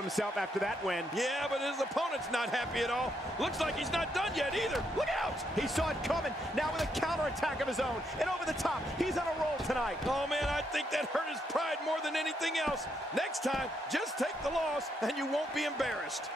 himself after that win. Yeah, but his opponent's not happy at all. Looks like he's not done yet either. Look out! He saw it coming. Now with a counterattack of his own. And over the top. He's on a roll tonight. Oh, man, I think that hurt his pride more than anything else. Next time, just take the loss and you won't be embarrassed.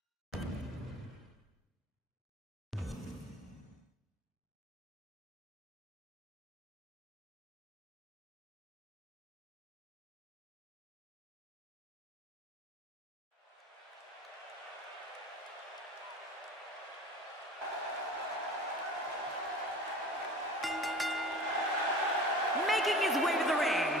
Making his way to the ring,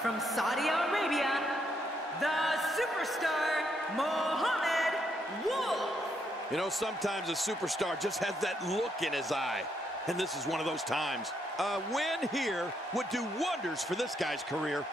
from Saudi Arabia, the superstar, Mohammed Wolf. You know, sometimes a superstar just has that look in his eye. And this is one of those times. A win here would do wonders for this guy's career.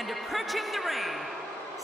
And approaching the ring,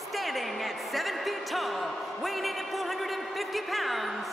standing at seven feet tall, weighing in at 450 pounds,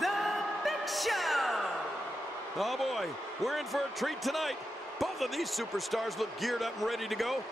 The Big Show! Oh boy, we're in for a treat tonight. Both of these superstars look geared up and ready to go.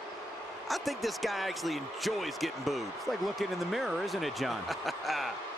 I think this guy actually enjoys getting booed. It's like looking in the mirror, isn't it, John?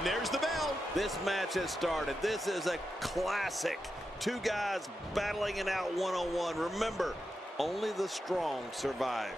And there's the bell. This match has started. This is a classic. Two guys battling it out one-on-one. Remember, only the strong survive.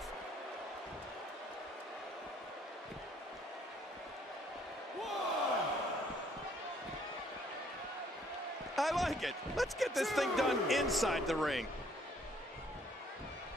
I like it. Let's get this thing done inside the ring.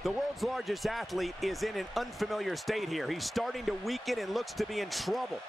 The world's largest athlete is in an unfamiliar state here. He's starting to weaken and looks to be in trouble.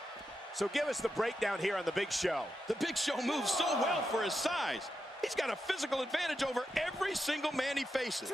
So give us the breakdown here on The Big Show. The Big Show moves so well for his size. He's got a physical advantage over every single man he faces.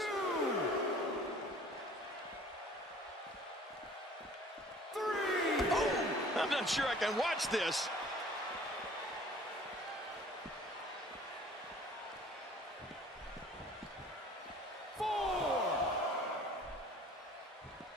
Oh, I'm not sure I can watch this.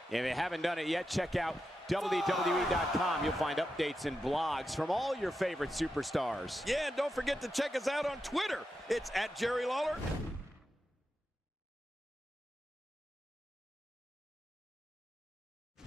If you haven't done it yet, check out WWE.com. You'll find updates and blogs from all your favorite superstars. Yeah, and don't forget to check us out on Twitter. It's at Jerry Lawler.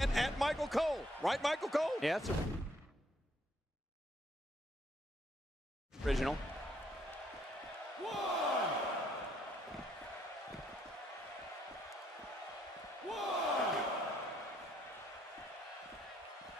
And at Michael Cole. Right, Michael Cole? Yeah, Sir. original. Whoa!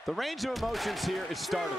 The range of emotions here is startling.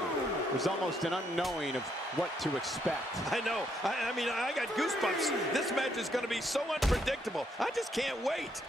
There's almost an unknowing of what to expect. I know. I, I mean, I got goosebumps. This match is going to be so unpredictable. I just can't wait.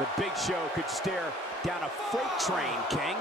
The Big Show could stare down a freight train, King.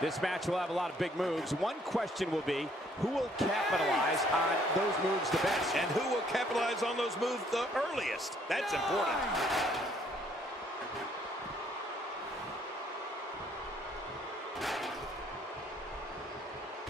This match will have a lot of big moves. One question will be, who will capitalize on those moves the best? And who will capitalize on those moves the earliest? That's important.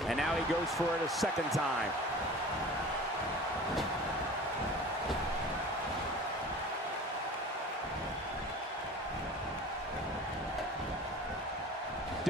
And now he goes for it a second time.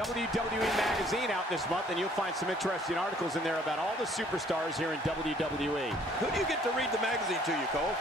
WWE Magazine out this month, and you'll find some interesting articles in there about all the superstars here in WWE. Who do you get to read the magazine to you, Cole?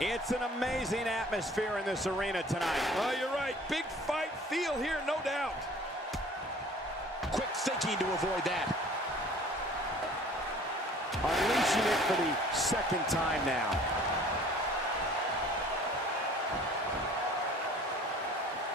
It's an amazing atmosphere in this arena tonight. Oh, you're right. Big fight feel here, no doubt. Quick thinking to avoid that. Unleashing it for the second time now.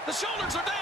The shoulders are down.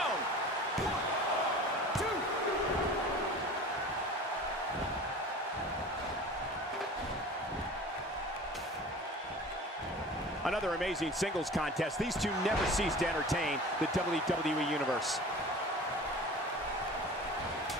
Another amazing singles contest. These two never cease to entertain the WWE Universe.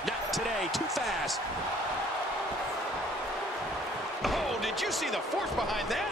Not today, too fast. Did you see the force behind that?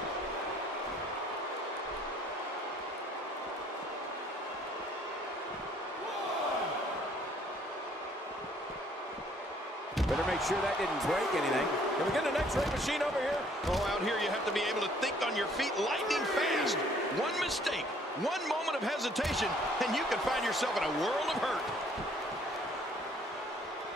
Better make sure that didn't break anything. Can we get an x-ray machine over here? Oh, out here you have to be able to think on your feet lightning fast. One mistake, one moment of hesitation, and you can find yourself in a world of hurt.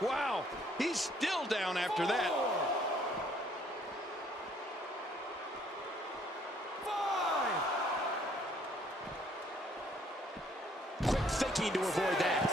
Wow, he's still down after that. Five. Quick thinking to avoid that.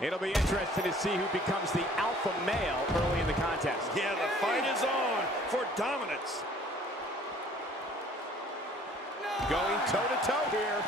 It'll be interesting to see who becomes the alpha male early in the contest. Yeah, the fight is on for dominance. Going toe-to-toe here.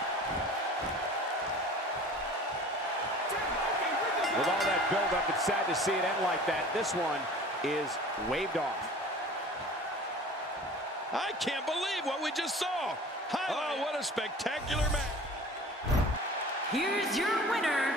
With all that build-up, it's sad to see it end like that. This one is waved off. I can't believe what we just saw. Oh, what a spectacular match. Here's your winner,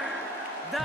the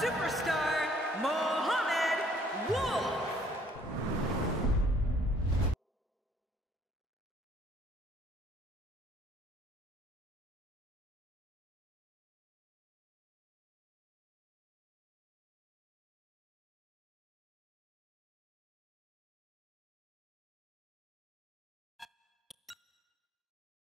superstar, Mohammed Wolf.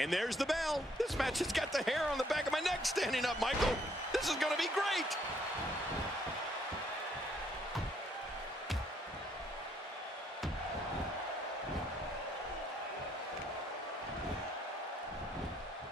And there's the bell. This match has got the hair on the back of my neck standing up, Michael. This is going to be great.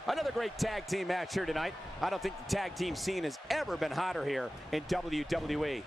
Another great tag team match here tonight. I don't think the tag team scene has ever been hotter here in WWE.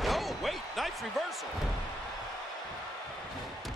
Oh, wait, nice reversal.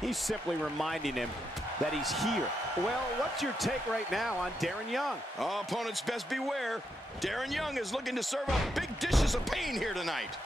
He's simply reminding him that he's here. Well, what's your take right now on Darren Young? Oh, opponents best beware. Darren Young is looking to serve up big dishes of pain here tonight.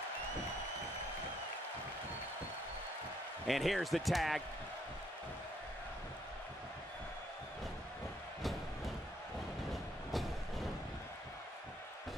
And here's the tag.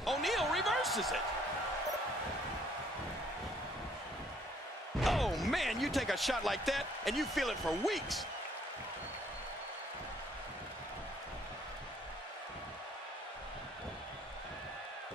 O'Neil reverses it. Man, you take a shot like that, and you feel it for weeks.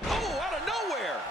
Oh, out of nowhere.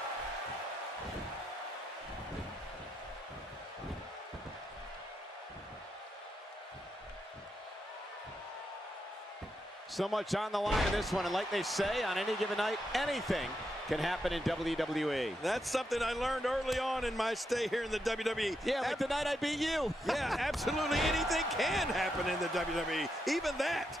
So much on the line in this one, and like they say, on any given night, anything can happen in WWE. That's something I learned early on in my stay here in the WWE. Yeah, like the night I beat you. yeah, absolutely anything can happen in the WWE. Even that.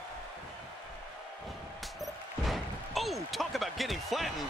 Oh, talk about getting flattened.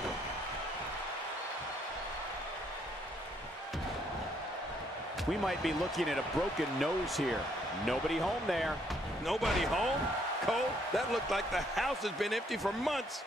We might be looking at a broken nose here. Nobody home there. Nobody home? Cole, that looked like the house has been empty for months.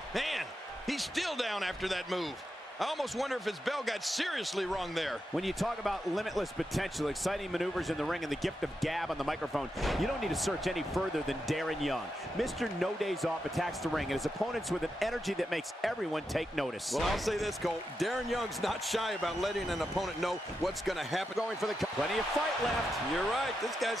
Man, he's still down after that move. I almost wonder if his bell got seriously wrong there. When you talk about limitless potential, exciting maneuvers in the ring, and the gift of gab on the microphone, you don't need to search any further than Darren Young. Mr. No Days Off attacks the ring, and his opponents with an energy that makes everyone take notice. Well, I'll say this, Cole. Darren Young's not shy about letting an opponent know what's going to happen. Going for the plenty of fight left. You're right. This guy's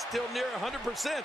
still near 100%.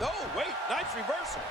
Oh, wait. Nice reversal.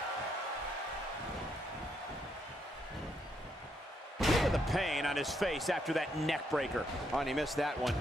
Look at the pain on his face after that neck breaker. Oh, and he missed that one.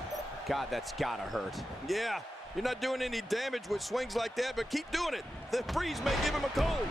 God, that's gotta hurt. Yeah, you're not doing any damage with swings like that, but keep doing it. The freeze may give him a cold.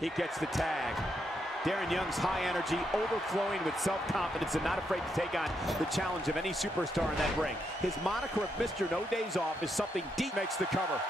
He gets the tag. Darren Young's high energy, overflowing with self-confidence and not afraid to take on the challenge of any superstar in that ring. His moniker of Mr. No Days Off is something deep makes the cover.